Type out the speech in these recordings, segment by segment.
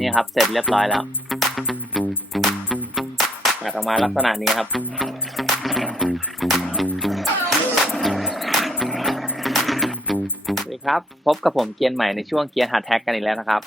นี่ครับ เสร็จเรียบร้อยแล้วตัดออกมาลักษณะนี้ครับ สวัสดีครับ พบกับผมเกียร์ใหม่ในช่วงเกียร์หัดแท็กกันอีกแล้วนะครับ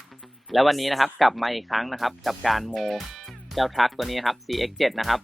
แล้ววันนี้นะครับกลับมาอีกครั้งนะครับ กับการโมเจ้าทรัคตัวนี้นะครับ CX7 นะครับ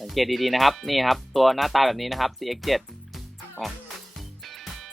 สังเกตดีๆนะครับ นี่ครับ ตัวหน้าตาแบบนี้นะครับ CX7 อะ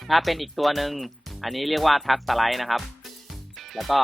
ถ้าเป็นอีกตัวหนึ่งอันนี้เรียกว่าทักสไลด์นะครับ แล้วก็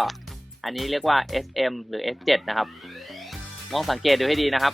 อันนี้เรียกว่า SM หรือ S7 นะครับลองสังเกตดูให้ดีนะครับ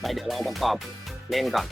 ไปเดี๋ยวลองประกอบเล่นก่อน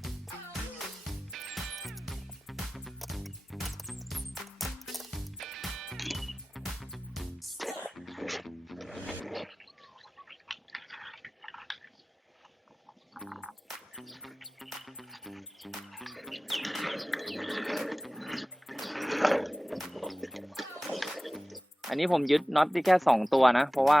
อันนี้ผมยึดน็อตที่แค่สองตัวนะ เพราะว่า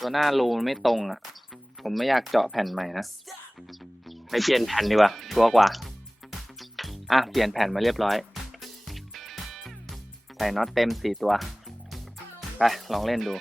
ตัวหน้ารูมันไม่ตรงอะ ผมไม่อยากเจาะแผ่นใหม่นะไปเปลี่ยนแผ่นดีกว่าชัวร์กว่า อะ เปลี่ยนแผ่นมาเรียบร้อย ใส่น็อตเต็มสี่ตัว ไป ลองเล่นดู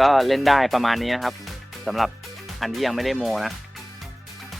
ก็เล่นได้ประมาณนี้นะครับสำหรับอันที่ยังไม่ได้โมนะ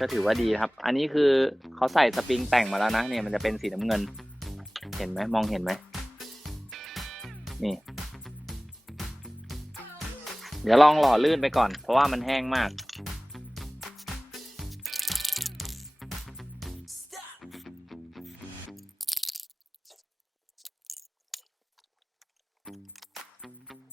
ก็ถือว่าดีครับ อันนี้คือเขาใส่สปริงแต่งมาแล้วนะเนี่ยมันจะเป็นสีน้ำเงิน เห็นไหมมองเห็นไหมนี่ เดี๋ยวลองหล่อลื่นไปก่อน เพราะว่ามันแห้งมาก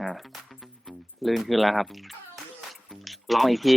อ่าลื่นขึ้นแล้วครับ ลองอีกที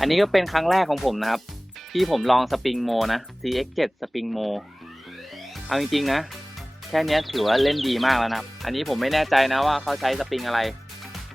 อันนี้ก็เป็นครั้งแรกของผมนะครับ ที่ผมลองสปริงโมนะ CX7 สปริงโม เอาจริง ๆ นะ แค่นี้ถือว่าเล่นดีมากแล้วนะครับ อันนี้ผมไม่แน่ใจนะว่าเขาใช้สปริงอะไร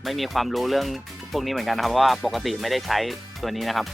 ไม่มีความรู้เรื่องพวกนี้เหมือนกันนะครับเพราะว่าปกติไม่ได้ใช้ตัวนี้นะครับ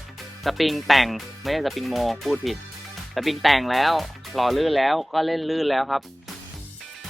สปริงแต่งไม่ใช่สปริงโมพูดผิด สปริงแต่งแล้วหล่อลื่นแล้วก็เล่นลื่นแล้วครับ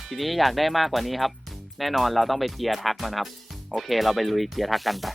ทีนี้อยากได้มากกว่านี้ครับ แน่นอนเราต้องไปเจียร์ทักมันครับ โอเค เราไปลุยเจียร์ทักกันไป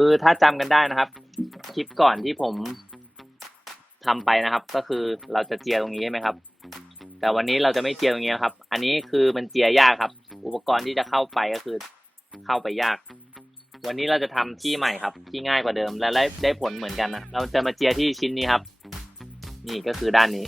คือถ้าจำกันได้นะครับ คลิปก่อนที่ผมทำไปนะครับ ก็คือเราจะเจียตรงนี้ใช่ไหมครับ แต่วันนี้เราจะไม่เจียตรงนี้นะครับ อันนี้คือมันเจียยากครับ อุปกรณ์ที่จะเข้าไปก็คือเข้าไปยาก วันนี้เราจะทำที่ใหม่ครับ ที่ง่ายกว่าเดิมและได้ได้ผลเหมือนกันนะเราจะมาเจียที่ชิ้นนี้ครับ นี่ก็คือด้านนี้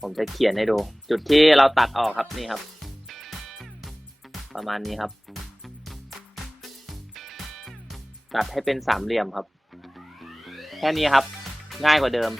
ผมจะเขียนให้ดู จุดที่เราตัดออกครับนี่ครับ ประมาณนี้ครับ ตัดให้เป็นสามเหลี่ยมครับ แค่นี้ครับ ง่ายกว่าเดิม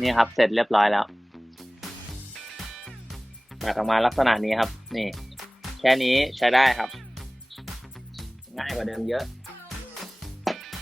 นี่ครับเสร็จเรียบร้อยแล้วตัดออกมาลักษณะนี้ครับ นี่ แค่นี้ใช้ได้ครับ ง่ายกว่าเดิมเยอะ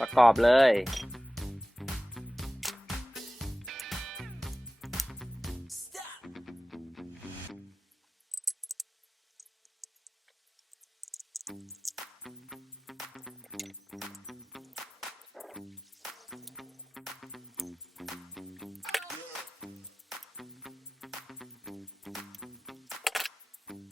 ประกอบเลย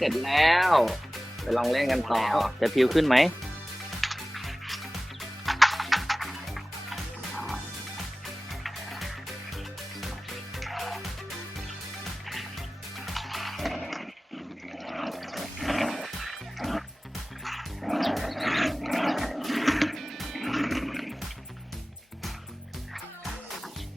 เสร็จแล้ว ไปลองเล่นกันต่อจะพิวขึ้นไหม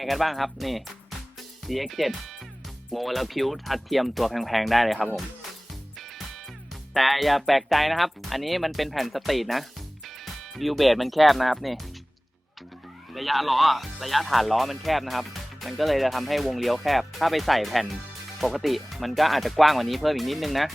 ไงกันบ้างครับนี่ CX7 โมแล้วพิวทัดเทียมตัวแพงๆ ได้เลยครับผม แต่อย่าแปลกใจนะครับ อันนี้มันเป็นแผ่นสตรีทนะวิวเบสมันแคบนะครับนี่ ระยะล้อระยะฐานล้อมันแคบนะครับ มันก็เลยจะทำให้วงเลี้ยวแคบ ถ้าไปใส่แผ่นปกติ มันก็อาจจะกว้างกว่านี้เพิ่มอีกนิดนึงนะ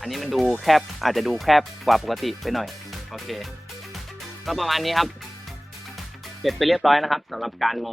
อันนี้มันดูแคบอาจจะดูแคบกว่าปกติไปหน่อย โอเค ก็ประมาณนี้ครับ เสร็จไปเรียบร้อยนะครับสำหรับการโม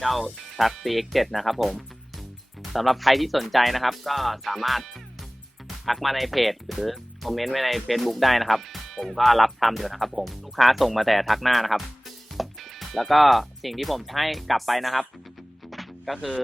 เจ้าทัก CX7 นะครับผมสำหรับใครที่สนใจนะครับ ก็สามารถทักมาในเพจ หรือคอมเมนต์ไว้ใน Facebook ได้นะครับ ผมก็รับทำอยู่นะครับ ผมลูกค้าส่งมาแต่ทักหน้านะครับ แล้วก็สิ่งที่ผมให้กลับไปนะครับ ก็คือ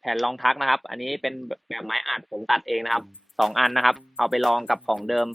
แผ่นรองทักนะครับ อันนี้เป็นแบบไม้อัดผมตัดเองนะครับสองอันนะครับ เอาไปลองกับของเดิม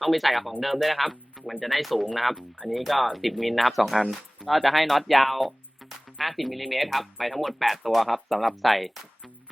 ต้องไปใส่กับของเดิมด้วยนะครับ มันจะได้สูงนะครับ อันนี้ก็ 10มิลนะครับ 2 อัน ก็จะให้น็อตยาว 50มิลลิเมตรครับ ไปทั้งหมด 8 ตัวครับสำหรับใส่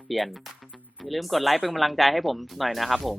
เปลี่ยน อย่าลืมกดไลค์เป็นกำลังใจให้ผมหน่อยนะครับผม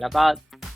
แล้วก็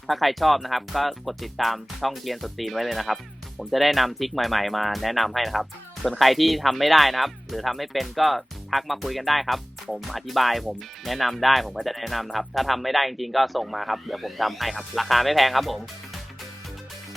ถ้าใครชอบนะครับ ก็กดติดตามช่องเรียนสตรีนไว้เลยนะครับ ผมจะได้นำทริคใหม่ ๆ มาแนะนำให้นะครับ ส่วนใครที่ทำไม่ได้นะครับ หรือทำไม่เป็นก็ทักมาคุยกันได้ครับ ผมอธิบายผมแนะนำได้ผมก็จะแนะนำนะครับ ถ้าทำไม่ได้จริงๆก็ส่งมาครับ เดี๋ยวผมทำให้ครับ ราคาไม่แพงครับผม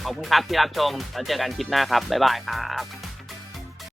ขอบคุณครับที่รับชม แล้วเจอกันคลิปหน้าครับ บ๊ายบายครับ